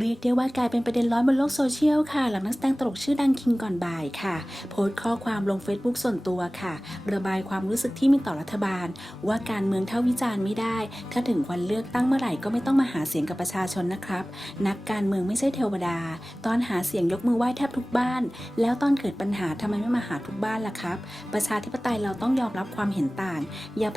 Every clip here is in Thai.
เรียกได้ว่ากลายเป็นประเด็นร้อนบนโลกโซเชียลค่ะ หลังนักแสดงตลกชื่อดังคิงก่อนบ่ายค่ะ โพสต์ข้อความลง Facebook ส่วนตัวค่ะ ระบายความรู้สึกที่มีต่อรัฐบาล ว่าการเมืองเท่าวิจารณ์ไม่ได้ ถ้าถึงวันเลือกตั้งเมื่อไหร่ก็ไม่ต้องมาหาเสียงกับประชาชนนะครับ นักการเมืองไม่ใช่เทวดา ตอนหาเสียงยกมือไหว้แทบทุกบ้าน แล้วตอนเกิดปัญหาทำไมไม่มาหาทุกบ้านล่ะครับ ประชาธิปไตยเราต้องยอมรับความเห็นต่าง อย่า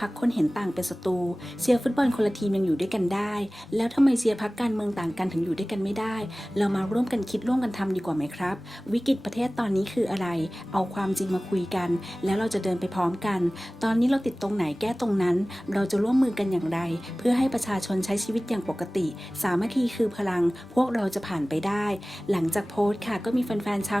พักคนเห็นต่างเป็นศัตรูเชียร์ฟุตบอลคนละทีมยังอยู่ด้วยกันได้ แล้วทำไมเชียร์พักการเมืองต่างกันถึงอยู่ด้วยกันไม่ได้ เรามาร่วมกันคิดร่วมกันทำดีกว่าไหมครับ วิกฤตประเทศตอนนี้คืออะไร เอาความจริงมาคุยกัน แล้วเราจะเดินไปพร้อมกัน ตอนนี้เราติดตรงไหนแก้ตรงนั้น เราจะร่วมมือกันอย่างไร เพื่อให้ประชาชนใช้ชีวิตอย่างปกติ สามัคคีคือพลัง พวกเราจะผ่านไปได้ หลังจากโพสต์ค่ะ ก็มีแฟนๆชาว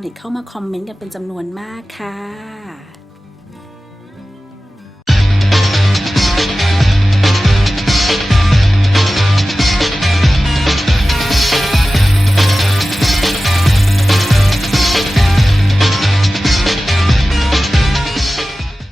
เน็ตเข้ามาคอมเมนต์กันเป็นจำนวนมากค่ะ